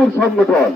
কুকুর সংগঠন।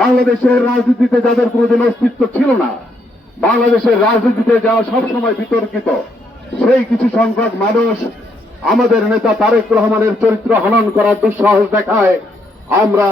বাংলাদেশের রাজনীতিতে যাদের কোনোদিন অস্তিত্ব ছিল না, বাংলাদেশের রাজনীতিতে যারা সবসময় বিতর্কিত, সেই কিছু সংখ্যক মানুষ আমাদের নেতা তারেক রহমানের চরিত্র হনন করার দুঃসাহস দেখায়, আমরা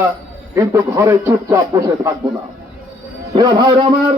কিন্তু ঘরে চুপচাপ বসে থাকব না। প্রিয় ভাইরা আমার,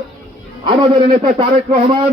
আমাদের নেতা তারেক রহমান,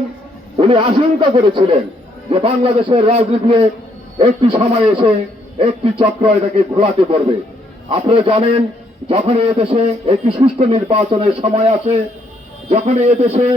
উনি আশঙ্কা করেছিলেন যে বাংলাদেশের রাজনীতিতে একটি সময় এসে একটি চক্র এটাকে ঘোলাতে পড়বে আপনারা জানেন যখন এ দেশে একটি সুষ্ঠু নির্বাচনের সময় আসে, যখন এ দেশে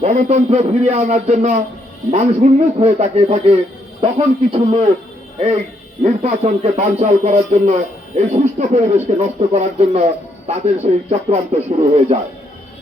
গণতন্ত্র ফিরিয়ে আনার জন্য মানুষ উন্মুখ হয়ে তাকিয়ে থাকে, তখন কিছু লোক এই নির্বাচনকে বানচাল করার জন্য, এই সুষ্ঠু পরিবেশকে নষ্ট করার জন্য তাদের সেই চক্রান্ত শুরু হয়ে যায়।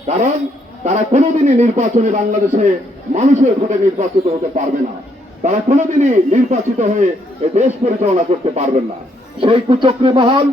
কারণ তারা কোনোদিনই নির্বাচনে বাংলাদেশে মানুষের ভোটে নির্বাচিত হতে পারবে না। তারা কোনোদিনই নির্বাচিত হয়ে দেশ পরিচালনা করতে পারবেন না। সেই কুচক্রী মহল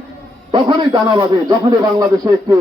তখনই দানা বাঁধে যখনই বাংলাদেশে একটি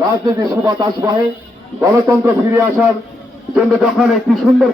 রাজনীতির সুবাতাস বহে গণতন্ত্র ফিরে আসার জন্য যখন একটি সুন্দর